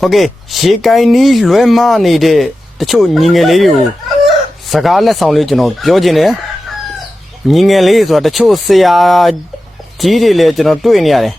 ဟုတ်ကဲ့ရေကိုင်းနီးလွဲမနေတဲ့တချို့ညီငယ်လေးတွေကိုစကားလက်ဆောင်လေးကျွန်တော်ပြောခြင်းတယ်ညီငယ်လေးဆိုတာတချို့ဆရာကြီးတွေလည်းကျွန်တော်တွေ့နေရတယ်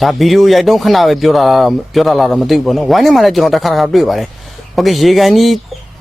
ဒါဗီဒီယိုရိုက်တုံးခဏပဲပြောတာလားပြောတာလားတော့မသိဘူးပေါ့နော်ဝိုင်းထဲမှာလည်းကျွန်တော်တစ်ခါတစ်ခါတွေ့ပါတယ်ဟုတ်ကဲ့ရေကိုင်းနီး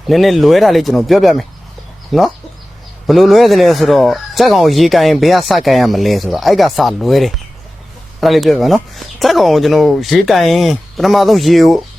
နည်းနည်းလွဲတာလေးကျွန်တော်ပြောပြမယ်နော်ဘယ်လိုလွဲတယ်လဲဆိုတော့စက်ကောင်ရေကိုင်းဘယ်ကစကိုင်းရမလဲဆိုတော့အဲ့ကစလွဲတယ်အဲ့ဒါလေးပြောပြမယ်နော်စက်ကောင်ကိုကျွန်တော်ရေကန်ရင်ပထမဆုံးရေကိုအဝ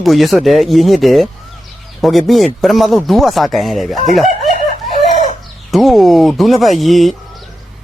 တ်ကိုရေဆွတ်တယ်ရေညှစ်တယ်โอเคပြီးရင်ပထမဆုံးဒူးကစားကန်ရတယ်ဗျသိလားဒူးကိုဒူးနှစ်ဖက်ရေ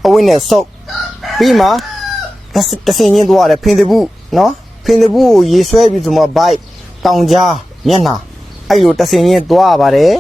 အဝတ်နဲ့ဆုပ်ပြီးမှတစ်စတစ်စင်ချင်းသွားတယ်ဖင်တပူနော်ဖင်တပူကိုရေဆွဲပြီးဆိုမှဘိုက်တောင်ကြားမျက်နှာအဲ့လိုတစ်စင်ချင်းသွားရပါတယ်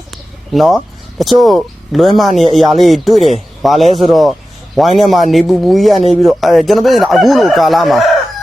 နော်တချို့လွဲမနေအရာလေးတွေ့တယ်ဘာလဲဆိုတော့ ဝိုင်းထဲမှာနေပူပူကြီးကနေပြီးတော့အဲကျွန်တော်ပြောနေတာအခုလိုကာလမှာ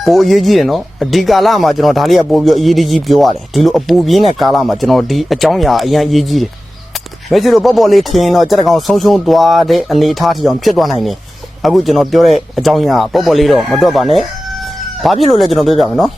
ပိုအရေးကြီးတယ်နော်ဒီကာလမှာကျွန်တော်ဒါလေးကပို့ပြီးတော့အရေးကြီးပြောရတယ်ဒီလိုအပူပြင်းတဲ့ကာလမှာကျွန်တော်ဒီအကြောင်းအရာအရင်အရေးကြီးတယ်မဲချီတို့ပေါ့ပေါ့လေးထင်တော့ကြက်တကောင်ဆုံးရှုံးသွားတဲ့အနေအထားထီအောင်ဖြစ်သွားနိုင်တယ်အခုကျွန်တော်ပြောတဲ့အကြောင်းအရာပေါ့ပေါ့လေးတော့မတွက်ပါနဲ့ဘာဖြစ်လို့လဲကျွန်တော်ပြောပြမယ်နော်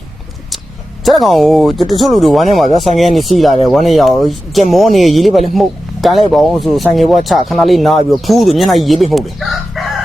ကြက်တကောင်ကိုတချို့လူတွေဝမ်းထဲမှာဗျဆန်ကဲနေစီလာတယ်ဝမ်းထဲရောက်ကြက်မောနေရေးလေးပဲလေးမှုတ်ကန်လိုက်ပါအောင်ဆိုဆန်ကဲဘွားချခဏလေးနားပြီးတော့ဖူးဆိုမျက်နှာကြီးရေးပိတ်မှုတ်တယ်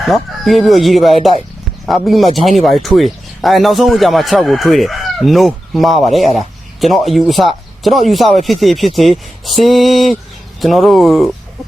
နော်ပြီးပြီးတော့ရီတွေပါတိုက်အပြီးမှဂျိုင်းတွေပါထွေးတယ် အဲနောက်ဆုံးကြမှာ6ကိုထွေးတယ် no မှားပါတယ်အဲ့ဒါကျွန်တော်အယူအဆကျွန်တော်အယူအဆပဲဖြစ်စေဖြစ်စေစေးကျွန်တော်တို့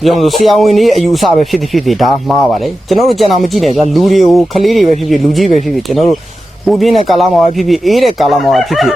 ပြောမလို့ဆရာဝန်တွေအယူအဆပဲဖြစ်စေဖြစ်စေဒါမှားပါတယ်ကျွန်တော်တို့ကြံတာမကြည့်နဲ့ဗျာလူတွေကိုခလေးတွေပဲဖြစ်ဖြစ်လူကြီးပဲဖြစ်ဖြစ်ကျွန်တော်တို့ပူပြင်းတဲ့ကာလမှာပဲဖြစ်ဖြစ်အေးတဲ့ကာလမှာပဲဖြစ်ဖြစ်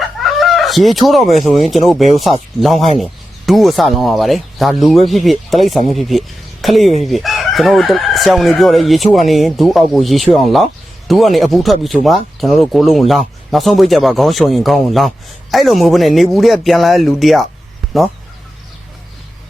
ရေချိုးတော့မယ်ဆိုရင်ကျွန်တော်တို့ဘယ်ဥစလောင်းခိုင်းတယ်ဒူးဥစလောင်းရပါတယ်ဒါလူပဲဖြစ်ဖြစ်တလိပ်ဆံပဲဖြစ်ဖြစ်ခလေးပဲဖြစ်ဖြစ်ကျွန်တော်တို့ဆရာဝန်တွေပြောတယ်ရေချိုးကနေဒူးအောက်ကိုရေရွှေ့အောင်လောင်း ဒူးကနေအပူထွက်ပြီးဆိုမှကျွန်တော်တို့ကိုလုံးကိုလောင်းနောက်ဆုံးပိတ်ကြပါခေါင်းရှုံရင်ခေါင်းကိုလောင်းအဲ့လိုမဟုတ်ဘဲနဲ့နေပူတဲ့ပြန်လာတဲ့လူတယောက်နော်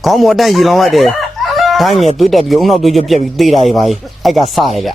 ခေါင်းမော်တက်ရေလောင်းလိုက်တယ်ဒိုင်းငယ်တွေးတက်ပြီးဥနောက်တွေးကြပြက်ပြီးတေးတာရေပါကြီးအဲ့ကစတယ်ဗျ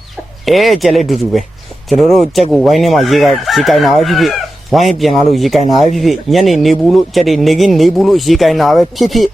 အဲကျဲလေးတူတူပဲကျွန်တော်တို့ကြက်ကိုဝိုင်းထဲမှာရေကရေကင်တာပဲဖြစ်ဖြစ်ဝိုင်းပြန်လာလို့ရေကင်တာပဲဖြစ်ဖြစ်ညနေနေပူလို့ကြက်တွေနေကင်းနေပူလို့ရေကင်တာပဲဖြစ်ဖြစ်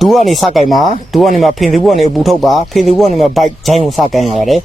ဒူကနေစကင်မှာဒူကနေမှာဖင်သူဘကနေအပူထုတ်ပါဖင်သူဘကနေမှာဘိုက်ဂျိုင်းကိုစကန်ရပါတယ်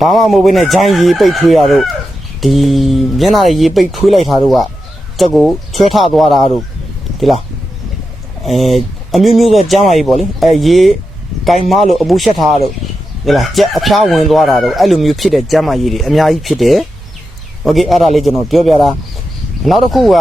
ဘာမှမဟုတ်ဘဲနဲ့ဂျိုင်းရေပိတ်ထွေးရတော့ဒီမျက်နှာရဲ့ရေပိတ်ထွေးလိုက်တာတို့ကကြက်ကိုချွဲထသွားတာတို့ဒီလားအဲအမျိုးမျိုးသောကျမ်းမာကြီးပေါ့လေအဲရေကင်မလို့အပူရှက်ထားတာတို့ဒီလားကြက်အဖျားဝင်သွားတာတို့အဲ့လိုမျိုးဖြစ်တဲ့ကျမ်းမာကြီးတွေအများကြီးဖြစ်တယ်โอเคအဲ့ဒါလေးကျွန်တော်ပြောပြတာနောက်တစ်ခုက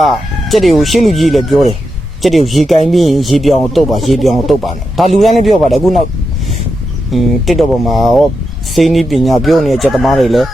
ကြက်တွေကိုရှင်းလူကြီးလည်းပြောတယ် ကျက်တွေကိုရေကင်ပြီးရင်ရေပြောင်အောင်တုတ်ပါရေပြောင်အောင်တုတ်ပါနဲ့ဒါလူတိုင်းလည်းပြောပါတယ်အခုနောက်อืมတစ်တော့ပေါ်မှာဟော စိနီးပညာပြောနေတဲ့ကြက်သမားတွေလည်း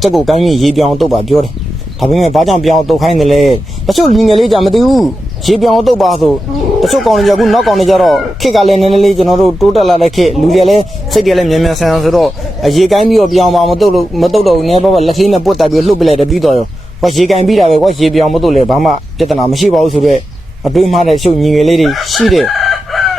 ကြက်ကိုကိုင်းရင်ရေပြောင်းတော့ပါပြောတယ်ဒါပေမဲ့ဘာကြောင့်ပြောင်းတော့ခိုင်းတယ်လဲတချို့လူငယ်လေးကြမသိဘူးရေပြောင်းတော့ပါဆိုတချို့ကောင်တွေကြခုနောက်ကောင်တွေကြတော့ခစ်ကလည်းနည်းနည်းလေးကျွန်တော်တို့တိုးတက်လာတဲ့ခစ်လူတွေလည်းစိတ်တွေလည်းမြန်မြန်ဆန်ဆန်ဆိုတော့ရေကိုင်းပြီးတော့ပြောင်းပါမတော့လို့မတော့တော့နည်းပါးပါလက်ခင်းနဲ့ပုတ်တက်ပြီးလှုပ်ပလိုက်တယ်ပြီးတော့ရောကွာရေကင်ပြီးတာပဲကွာရေပြောင်းမတော့လေဘာမှပြဿနာမရှိပါဘူးဆိုတော့အတွေးမှားတဲ့ရှုပ်ညီငယ်လေးတွေရှိတယ်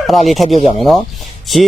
အဲ့ဒါလေးထပ်ပြောပြမယ်နော်ရေ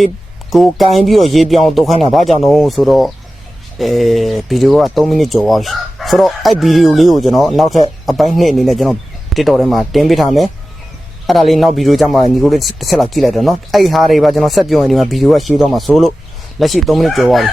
ကိုကန်ပြီးတော့ရေပြောင်တုတ်ခိုင်းတာဘာကြောင့်တော့ဆိုတော့အဲဗီဒီယိုက3မိနစ်ကျော်သွားပြီဆိုတော့အဲ့ဗီဒီယိုလေးကိုကျွန်တော်နောက်ထပ်အပိုင်းနှစ်အနေနဲ့ကျွန်တော် TikTok ထဲမှာတင်ပေးထားမယ်အဲ့ဒါလေးနောက်ဗီဒီယိုကြမှာညီကိုလေးတစ်ချက်လောက်ကြည့်လိုက်တော့နော်အဲ့ဟာတွေပါကျွန်တော်ဆက်ပြောရင်ဒီမှာဗီဒီယိုကရှင်းသွားမှာဆိုလို့လက်ရှိ3မိနစ်ကျော်သွားပြီ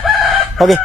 โอเค အ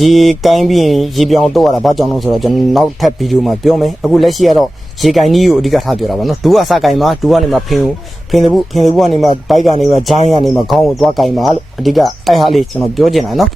ရေကိုင်းပြီးရင်ရေပြောင်တော့ရတာဘာကြောင့်လဲဆိုတော့ကျွန်တော်နောက်ထပ်ဗီဒီယိုမှာပြောမယ်အခုလက်ရှိကတော့ရေကိုင်းကြီးကိုအဓိကထားပြောတာပါနော်ဒူးကစကိုင်းမှာဒူးကနေမှဖင်ကိုဖင်တပုဖင်တပုကနေမှဘိုက်ကနေမှဂျိုင်းကနေမှခေါင်းကိုသွားကိုင်းမှာလို့အဓိကအဲ့ဟာလေးကျွန်တော်ပြောချင်တာနော်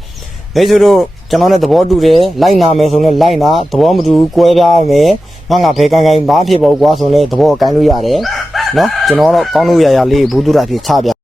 ဒါဆိုတော့ကျွန်တော်နဲ့သဘောတူတယ်လိုက်နာမယ်ဆိုရင်လိုက်နာသဘောမတူဘူးကွဲပြားမယ်ငါငါဖဲကိုင်းကိုင်းဘာဖြစ်ပါဘူးကွာဆိုရင်လည်းသဘောကိုင်းလို့ရတယ်နော်ကျွန်တော်တော့ကောင်းလို့ရရလေးဘူးတူတာဖြစ်ချပြ